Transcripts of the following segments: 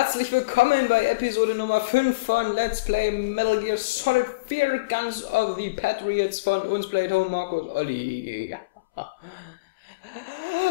Herzlich willkommen bei Episode Nummer 5 von Let's Play Metal Gear Solid 4 Guns of the Patriots von uns Playtone Markus Olli.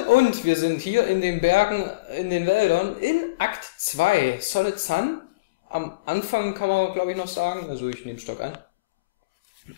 Und wir sind hier in den Bergen, in den Wäldern, in Akt 2, Solid Sun. Am Anfang kann man, glaube ich, noch sagen, also ich nehme Stock an.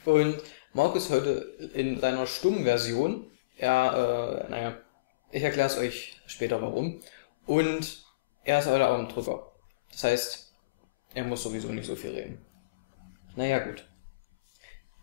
Und Markus heute in seiner stummen Version. Er, äh, naja, ich erkläre es euch später warum. Und er ist heute auch im Drücker. Das heißt, er muss sowieso nicht so viel reden. Naja, gut.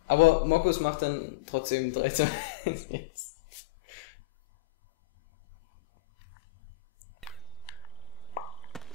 Aber Markus macht dann trotzdem 3 zu 1 jetzt.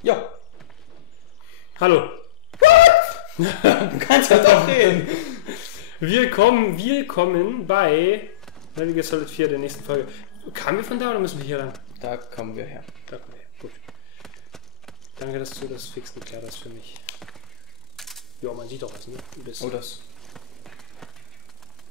Ja, Hallo. du kannst ja doch reden. Willkommen, willkommen bei Metal Gear Solid 4 der nächsten Folge. Kamen wir von da oder müssen wir hier lang? Da kommen wir her. Da kommen wir her. Gut. Danke, dass du das fix geklärt hast für mich. Ja, man sieht doch was, ne? Oh, das.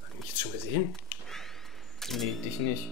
Hab ich jetzt schon gesehen? Nee, dich nicht.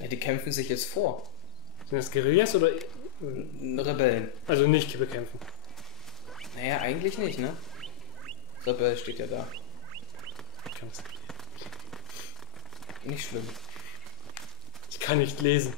Ja, die kämpfen sich jetzt vor. Sind das Guerillas oder. Rebellen. Also nicht bekämpfen. Naja, eigentlich nicht, ne? Rebell steht ja da. Ich kann, das- Nicht schlimm. ich kann nicht lesen.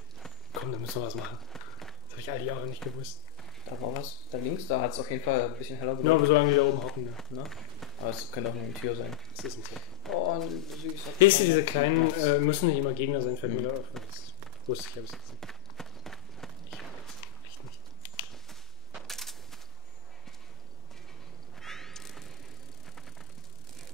Komm, da müssen wir was machen. Ich all die Jahre nicht gewusst. Da war was. Da links, da hat es auf jeden Fall ein bisschen heller geworden. aber solange die da oben hocken, ne? Ne? Aber es könnte auch nur ein Tier sein. Das ist ein Tier. Oh, süßer. Siehst du, diese kleinen äh, müssen nicht immer Gegner sein, fällt Mhm. mir da auf. Das wusste ich aber jetzt nicht. Ich echt nicht.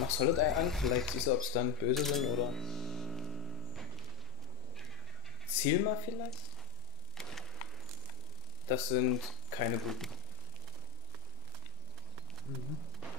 Mach Solid Eye an, vielleicht siehst du, ob es dann böse sind oder. Ziel mal vielleicht? Das sind keine guten.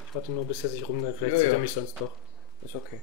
Ich warte nur, bis er sich rumdreht. Vielleicht Ja, sieht ja. er mich sonst doch. Ist okay.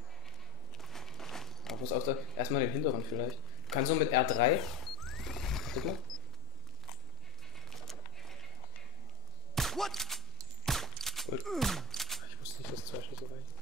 Aber was auf der. Erstmal den hinteren vielleicht. Du kannst so mit R3. Guck mal. Gut. Ich wusste nicht, dass zwei Schüsse reichen.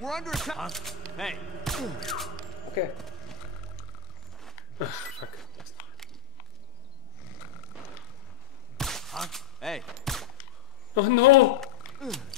We're under attack. Hey, Okay. Ach, fuck. hey, Oh no!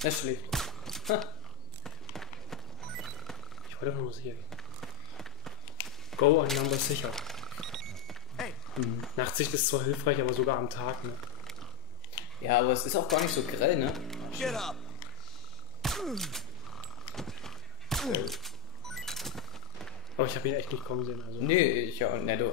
Er schläft. Ich wollte doch nur sicher gehen. Go on number sicher. hey. Nachtsicht ist zwar hilfreich, aber sogar am Tag, ne? Ja, aber es ist auch gar nicht so grell, ne? Get up. Aber ich habe ihn echt nicht kommen sehen, also. Nee, ich ja, ne, du,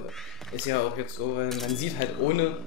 ist ja auch jetzt so, weil man sieht halt ohne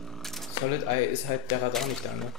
Solid Eye ist halt der Radar nicht da, ne?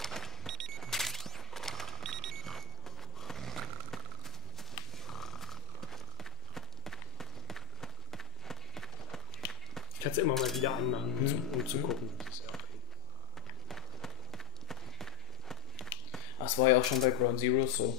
Ich kann es immer mal wieder anmachen, um, zu, Mhm. um zu gucken. Das ist ja okay. Es war ja auch schon bei Ground Zero so.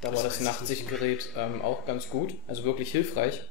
Da war Das das weiß ich Nachtsichtgerät ähm, auch ganz gut, also wirklich hilfreich.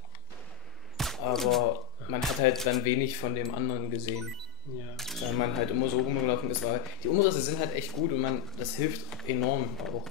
Aber man hat halt dann wenig von dem anderen gesehen. Ja. Weil man halt immer so rumgelaufen ist, weil die Umrisse sind halt echt gut und man, das hilft enorm auch.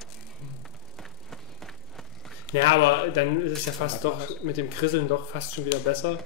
Ja, aber dann ist es ja fast Warte, doch mit dem Krisseln doch fast schon wieder besser.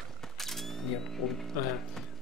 Hier, oben. Ah,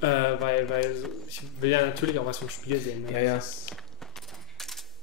ja. äh, weil, weil ich will ja natürlich auch was vom Spiel sehen. Ne? Ja, ja. Das ist,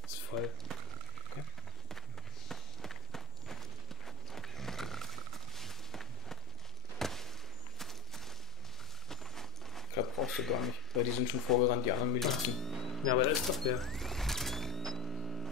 das ist voll. Ich glaube, brauchst du gar nicht, weil die sind schon vorgerannt, die anderen Milizen. Ja, aber da ist doch der.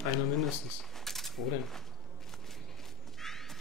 Einer mindestens. Wo denn?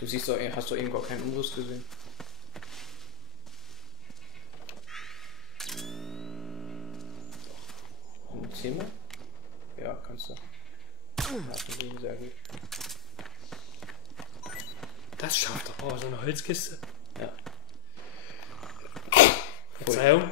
Du siehst doch, hast doch eben gar keinen Umriss gesehen. Ein Zimmer? Ja, kannst du. Ja, sehr gut. Das schafft doch. Oh, so eine Holzkiste. Ja. Verzeihung.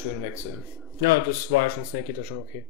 Schön wechseln. Ja, das war ja schon Snake Eater schon okay.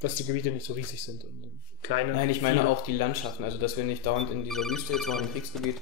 Dass die Gebiete nicht so riesig sind und kleine. Nein, ich meine viele- auch die Landschaften, also dass wir nicht dauernd in dieser Wüste jetzt mal im Kriegsgebiet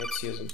jetzt hier sind.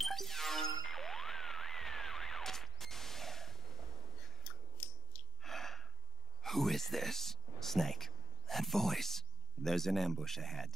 Who is this? Snake, That voice. there's an ambush ahead.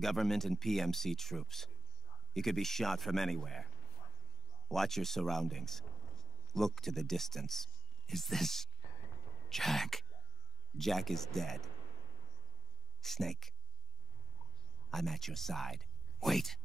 Government and PMC troops. You could be shot from anywhere. Watch your surroundings. Look to the distance. Is this Jack? Jack is dead. Snake, I'm at your side. Wait.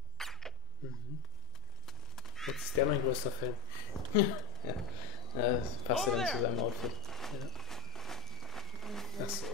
Jetzt ist der mein größter Fan. Ja, äh, das passt ja dann zu seinem Outfit. Achso.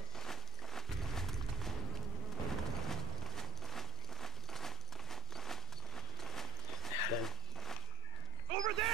Ja, dann.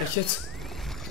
Ich jetzt?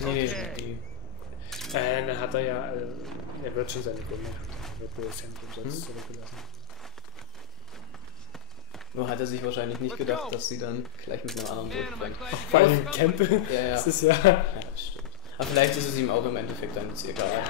Nee, nee, die, Äh, dann hat er ja. Äh, er wird schon seine Gründe haben. Er wird wohl das Hemd umsonst zurückgelassen. nur hat er sich wahrscheinlich nicht gedacht, dass sie dann gleich mit einem anderen zurückbringen. Vor allem im Campbell. Ja, ja. Das ist ja. Ja, das stimmt. Aber vielleicht ist es ihm auch im Endeffekt dann jetzt egal.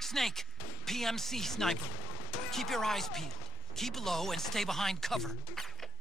Snake, PMC sniper. Keep your eyes peeled. Keep low and stay behind cover.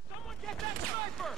Someone get that sniper!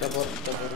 Da war, da war.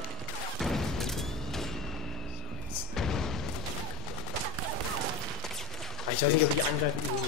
Ah, Ich weiß nicht, ob ich angreifen gut.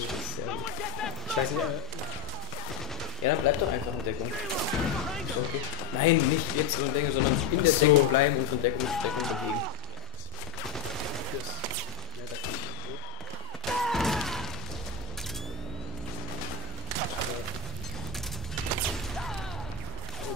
Ich weiß nicht, äh, Ja, dann bleib doch einfach in Deckung. Okay. Nein, nicht jetzt so in Deckung, sondern in der. Deckung bleiben und von Deckung zu Deckung bewegen.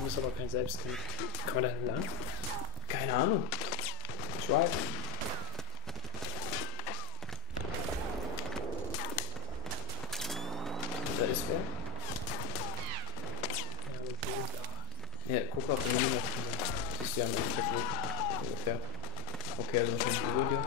Da oben ist aber kein Selbstkind. Kann man da lang? Keine Ahnung. Try. Da ist wer? Ja, aber wo da? Ja, guck auf den Minimap. Siehst du ja im Endeffekt. Ungefähr. Okay, also wahrscheinlich über dir.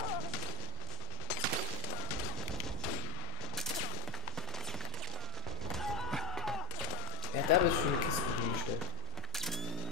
Ja, da wird schon eine Kiste hingestellt.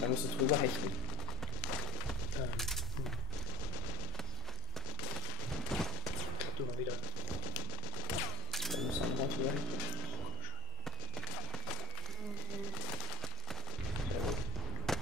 Da musst du drüber hechten. Ähm, hm. Klappt immer wieder. Dann muss man drüber hechten. Sehr gut.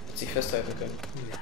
Hätte sich festhalten können. Ja.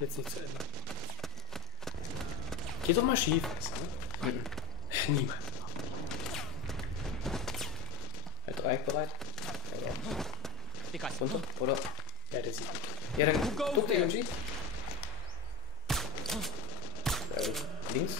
Jetzt nicht zu Ende. Geht doch mal schief. Mhm. Niemand. Halt Dreieck bereit? Ja, runter, oder? Ja, der sieht. Ja, dann guck den MG. Sehr gut. Links.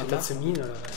Antazemin oder was?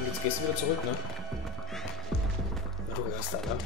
Dann jetzt gehst du wieder zurück, ne? Na, du warst da lang.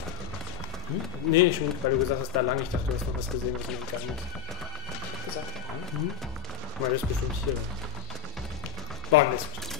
Hm? Nee, schon, weil du gesagt hast, da lang. Ich dachte, du hast noch was gesehen, was mir entgangen ist. Hab gesagt. Hm? Guck mal, das ist bestimmt hier. Boah, das ist bestimmt.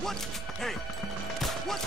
What? Hey! What?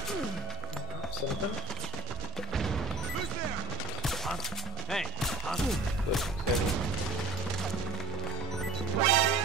Ist 아. 네.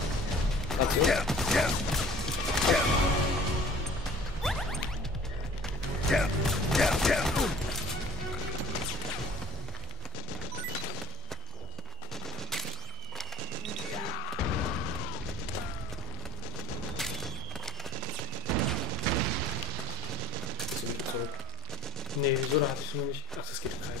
Nee, wieso? Da hatte ich nur nicht. Ach, das geht im Kreis.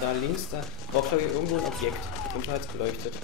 Da links, da braucht ich irgendwo ein Objekt. Kumpel hat's beleuchtet.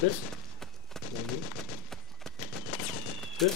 Das? Mhm. Das?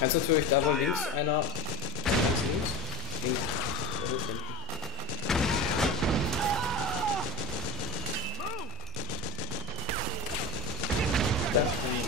Kannst natürlich da wo links einer. Ganz links? Links. Da hoch hinten. Da, an,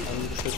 an Geschütz.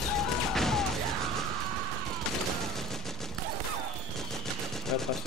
Ja, passt.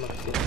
Mach gut.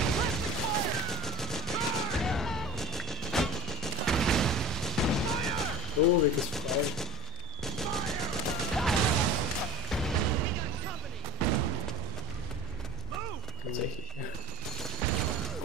So, Weg ist frei.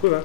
Go.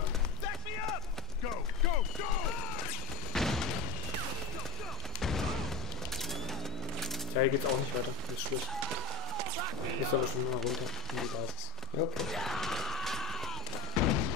Ja, hier geht's auch nicht weiter. Das ist Schluss. Jetzt aber schon mal runter in die Basis. Ja, okay.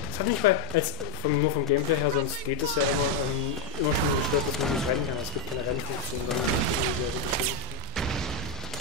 Das hat mich bei, als vom, nur vom Gameplay her, sonst geht es ja immer, ähm, immer schon gestört, dass man nicht rennen kann. Es gibt keine Rennfunktion, sondern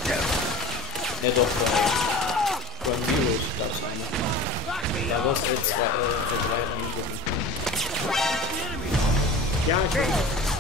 sehr Ja, doch, bei es Da war es L2, äh, L3 angegeben. Ja, ich weiß.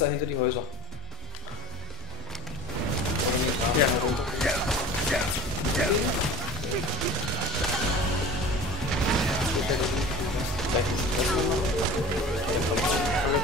Da hinter die Häuser. Ja.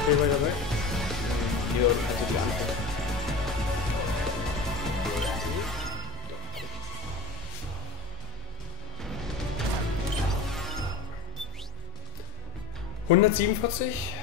Okay, weiter weg. Also die andere. Hundertsiebenundvierzig.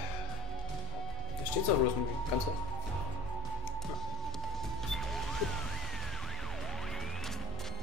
Da steht's auf Rosemary. Kannst du?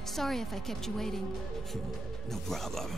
Sorry if I kept you waiting. No problem.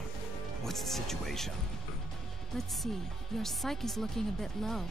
What's the situation? Let's see. Your psych is looking a bit low.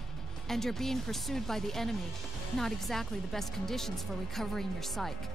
And you're being pursued by the enemy. Not exactly the best conditions for recovering your psych.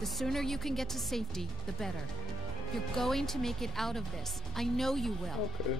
The sooner you can get to safety, the better. You're going to make it out of this. I know you will. Okay.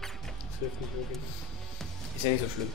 Das hilft nicht wirklich. Ist ja nicht so schlimm.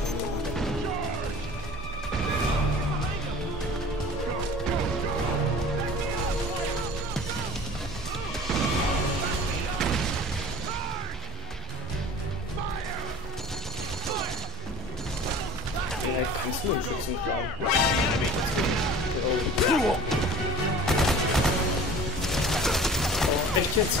Jetzt?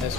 Also,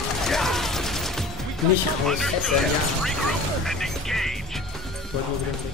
Nicht raus. Regroup and engage. Ich.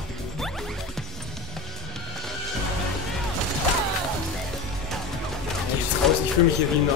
Jetzt raus, ich fühle mich hier wie ein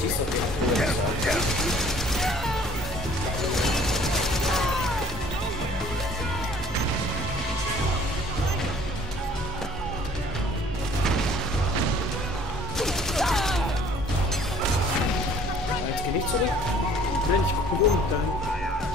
schießt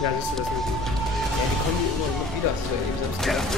Ja, siehst du das nicht. Ja, die kommen hier immer noch wieder. Das ist ja eben selbst gesagt.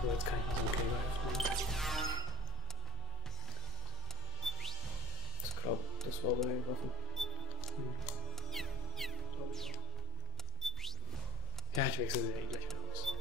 So, jetzt kann ich einen Kleber öffnen. Ich glaube, das war bei den Waffen. Ja, ich wechsle sie gleich wieder aus.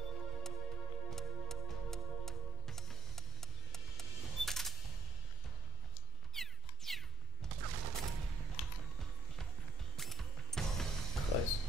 Kreis.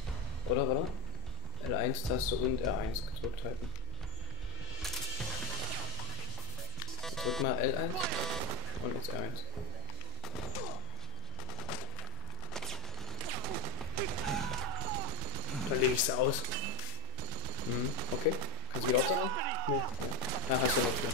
Oder, oder? L1-Taste und R1 gedrückt halten. Drück mal L1 und jetzt R1. Dann lege ich sie aus. Mhm. Okay. Kannst du wieder aufsammeln? Nee. Ah, hast du noch Tür.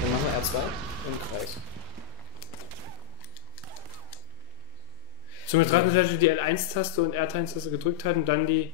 Dann machen wir R2 und Kreis. Zum Betrachten sollte die L1-Taste und R1-Taste gedrückt halten, dann die.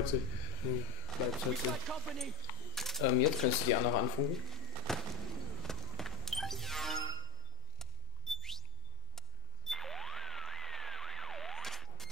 Es findet, freut sich. Hm, Bleibt halt so. Got. Ähm, jetzt könntest du die andere anfunken.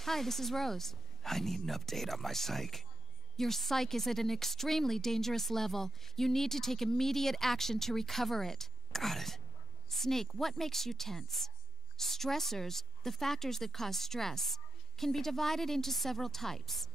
Hi, this is Rose. I need an update on my psych. Your psyche is at an extremely dangerous level. You need to take immediate action to recover it. Got it. Snake, what makes you tense? Stressors, the factors that cause stress, can be divided into several types.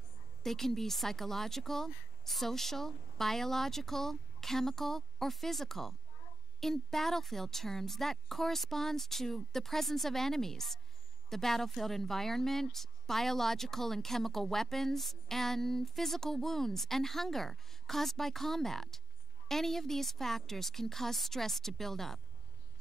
They can be psychological, social, biological, chemical, or physical. In battlefield terms, that corresponds to the presence of enemies, the battlefield environment, biological and chemical weapons, and physical wounds and hunger caused by combat. Any of these factors can cause stress to build up.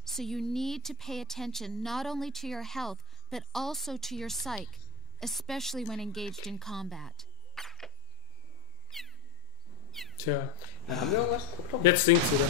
So you need to pay attention not only to your health, but also to your psyche, especially when engaged in combat. Tja, Na, haben wir irgendwas? Guck doch. jetzt singt sie da.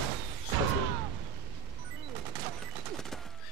Scheiße.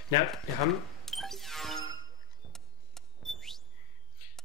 Ja, wir haben.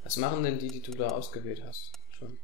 Was machen denn die, die du da ausgewählt hast? Schon.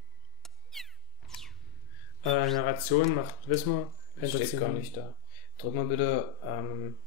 Äh, Narration macht Wismar. Steht gar nicht da. Drück mal bitte ähm,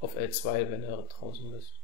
auf L2, wenn du draußen bist.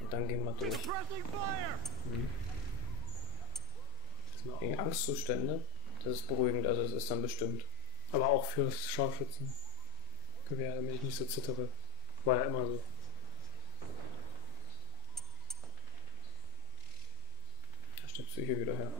Und dann gehen wir durch. Gegen Angstzustände, das ist beruhigend, also es ist dann bestimmt. Aber auch fürs Scharfschützengewehr, damit ich nicht so zittere. War ja immer so. Da steht Psyche wieder her.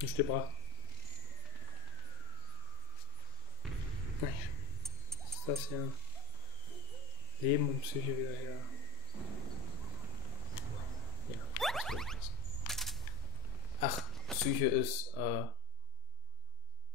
Nicht gebracht. Was ist das hier? Leben und Psyche wieder her. Ja. Ach, Psyche ist äh,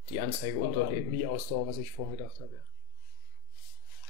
die Anzeige unter Leben. Wie Ausdauer, was ich vorher gedacht habe. ja.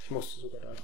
Ich musste sogar da.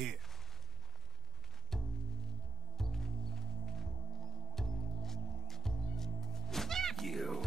Here. You.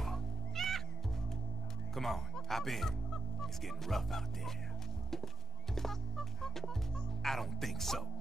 Come on, hop in. It's getting rough out there. I don't think so.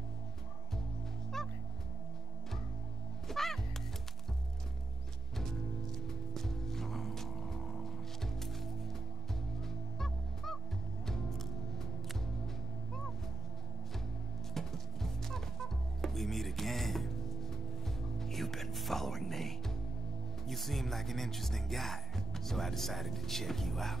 Guy, so I decided to check you out.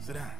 Sit down.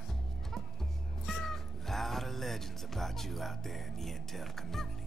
A lot of legends about you out there in the intel community.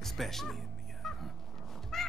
Especially in the,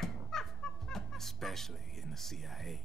uh, especially in the CIA.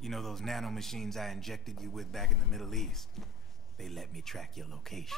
You know those nanomachines I injected you with back in the Middle East? They let me track your location.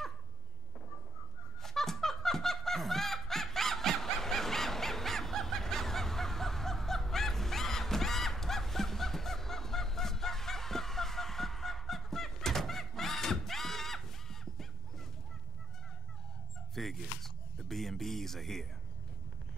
Figures. The B&Bs are here.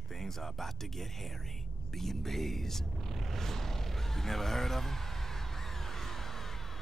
Things are about to get hairy. B&Bs. You never heard of them?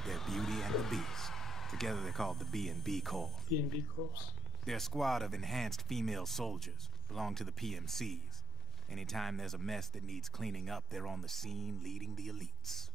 They're Beauty and the Beast. Together they're called the B&B Corps. B&B Corps. They're a squad of enhanced female soldiers, belong to the PMCs. Anytime there's a mess that needs cleaning up, they're on the scene leading the elites.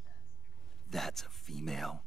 That's a female.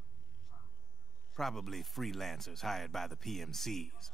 Probably freelancers hired by the PMCs.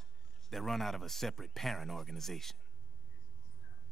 They run out of a separate parent organization.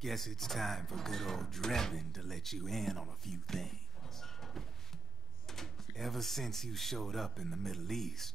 Guess it's time for good old Drebin to let you in on a few things. Ever since you showed up in the Middle East,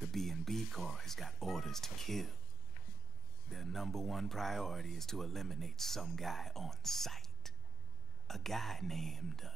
the B&B Corps has got orders to kill. Their number one priority is to eliminate some guy on sight. A guy named, uh,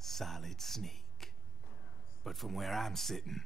Solid Snake. But from where I'm sitting,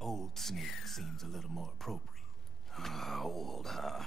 Old Snake seems a little more appropriate. Ah, old, huh?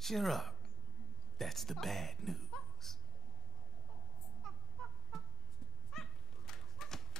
Cheer up. That's the bad news.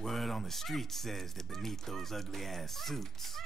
Word on the street says that beneath those ugly ass suits,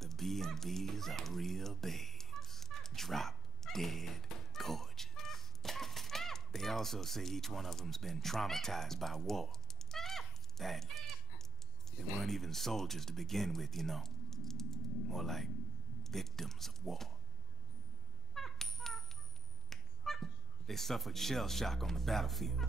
the B&Bs are real babes. Drop dead gorgeous. They also say each one of them's been traumatized by war. Badly. They weren't even soldiers to begin with, you know. More like victims of war. They suffered shell shock on the battlefield.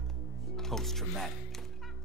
Post-traumatic.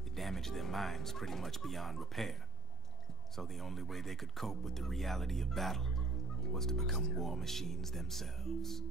It damaged their minds pretty much beyond repair. So the only way they could cope with the reality of battle was to become war machines themselves.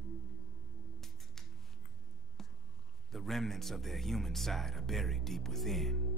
The remnants of their human side are buried deep within.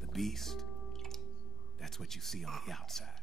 The beast, that's what you see on the outside.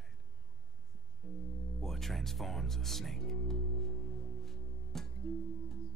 War transforms a snake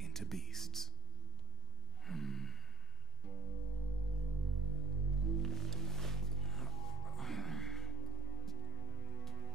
into beasts. Hmm.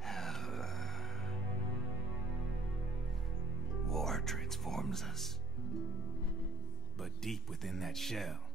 War transforms us. But deep within that shell,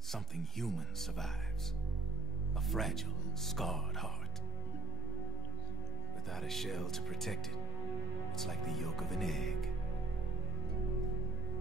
something human survives. A fragile, scarred heart. Without a shell to protect it, it's like the yolk of an egg.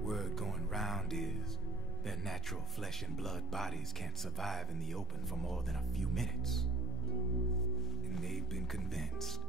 Word going round is their natural flesh and blood bodies can't survive in the open for more than a few minutes. And they've been convinced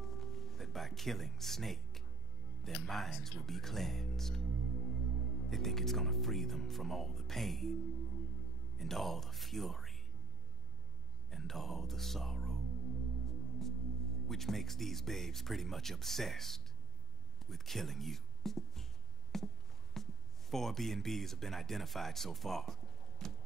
that by killing Snake, their minds will be cleansed. They think it's gonna free them from all the pain, and all the fury, and all the sorrow. Which makes these babes pretty much obsessed with killing you. Four B&Bs have been identified so far.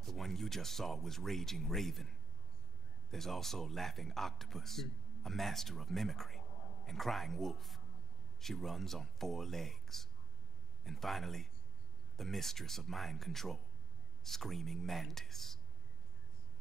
The one you just saw was Raging Raven. There's also Laughing Octopus, a master of mimicry, and Crying Wolf. She runs on four legs. And finally, the mistress of mind control, Screaming Mantis.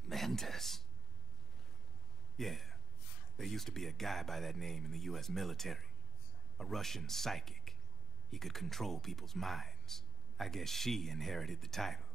Mantis. Yeah, there used to be a guy by that name in the US military. A Russian psychic. He could control people's minds. I guess she inherited the title.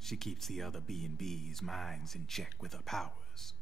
She keeps the other B&B's minds in check with her powers.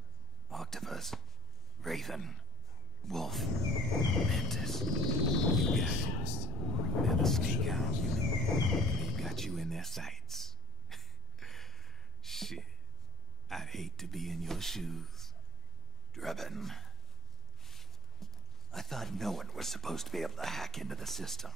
Octopus. Raven. Wolf. Mantis. You got it. They're the snake hound unit. They've got you in their sights. Shit. I'd hate to be in your shoes. Drebin. I thought no one was supposed to be able to hack into the system.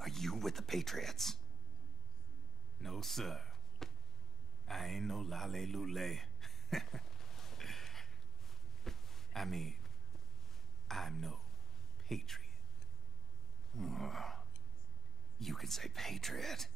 Are you with the Patriots? No, sir. I ain't no lale lule. I mean, I'm no patriot. You can say Patriot.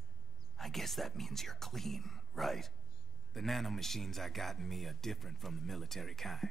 I guess that means you're clean, right? The nanomachines I got in me are different from the military kind.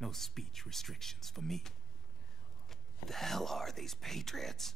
No speech restrictions for me. The hell are these Patriots?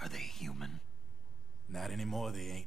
Are they human? Not anymore, they ain't.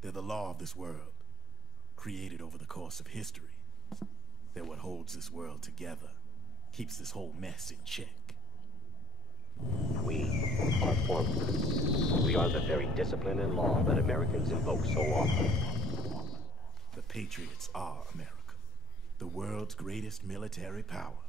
They're the law of this world, created over the course of history. They're what holds this world together, keeps this whole mess in check. We are formless. We are the very discipline and law that Americans invoke so often. The Patriots are America, the world's greatest military power.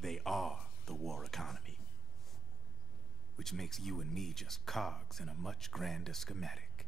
They are the war economy. Which makes you and me just cogs in a much grander schematic.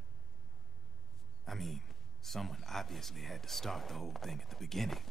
I mean, someone obviously had to start the whole thing at the beginning.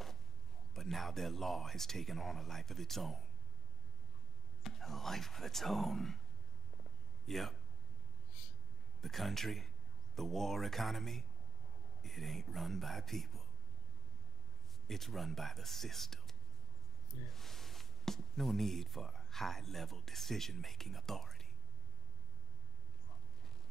But now their law has taken on a life of its own. A life of its own. Yep. The country, the war economy, it ain't run by people. It's run by the system. Yeah. No need for high-level decision-making authority.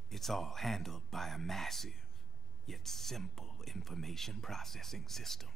It's all handled by a massive, yet simple information processing system.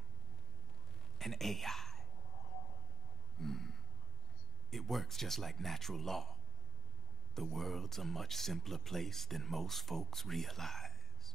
An AI. Hmm. It works just like natural law. The world's a much simpler place than most folks realize.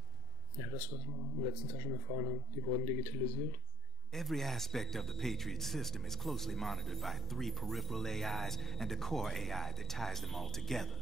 Ja, das, was wir im letzten Teil schon erfahren haben. Die wurden digitalisiert. Every aspect of the Patriot system is closely monitored by three peripheral AIs and a core AI that ties them all together.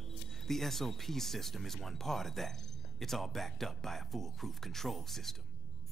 The SOP system is one part of that. It's all backed up by a foolproof control system.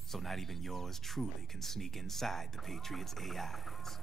So not even yours truly can sneak inside the Patriots' AIs.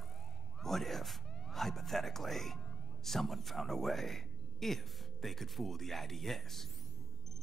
What if, hypothetically, someone found a way? If they could fool the IDS.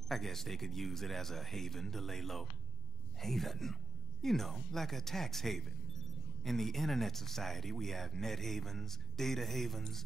I guess they could use it as a haven to lay low. Haven? You know, like a tax haven. In the internet society, we have net havens, data havens.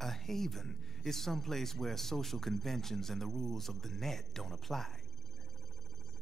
A haven is someplace where social conventions and the rules of the net don't apply.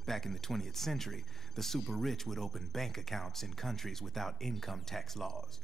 Back in the 20th century, the super rich would open bank accounts in countries without income tax laws.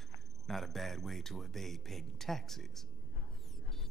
Not a bad way to evade paying taxes.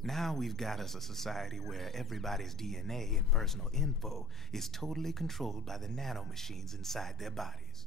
Now we've got us a society where everybody's DNA and personal info is totally controlled by the nanomachines inside their bodies.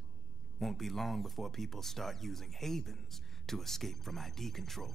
Won't be long before people start using havens to escape from ID control.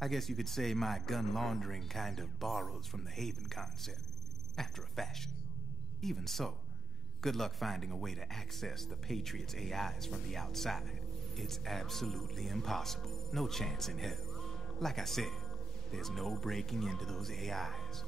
I guess you could say my gun laundering kind of borrows from the haven concept, after a fashion. Even so, good luck finding a way to access the Patriots' AIs from the outside. It's absolutely impossible. No chance in hell. Like I said, there's no breaking into those AIs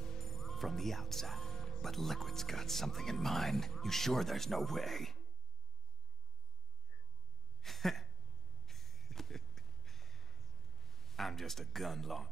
from the outside. But Liquid's got something in mind. You sure there's no way? I'm just a gun launderer.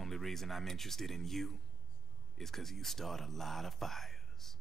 Only reason I'm interested in you is because you start a lot of fires.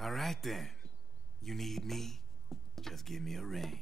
All right then. You need me? Just give me a ring.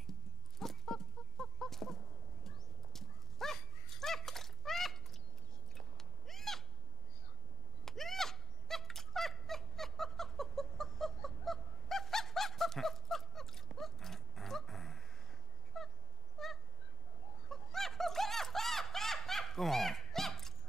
Go on.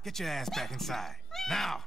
Get your ass back inside. Now!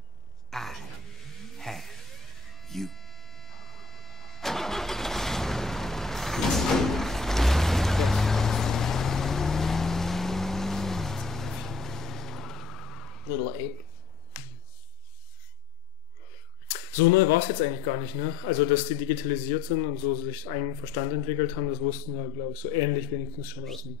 So neu war es jetzt eigentlich gar nicht, ne? Also, dass die digitalisiert sind und so sich eigenen Verstand entwickelt haben, das wussten wir, glaube ich, so ähnlich wenigstens schon aus dem.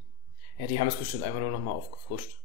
Ja, die haben es bestimmt einfach nur nochmal aufgefrischt.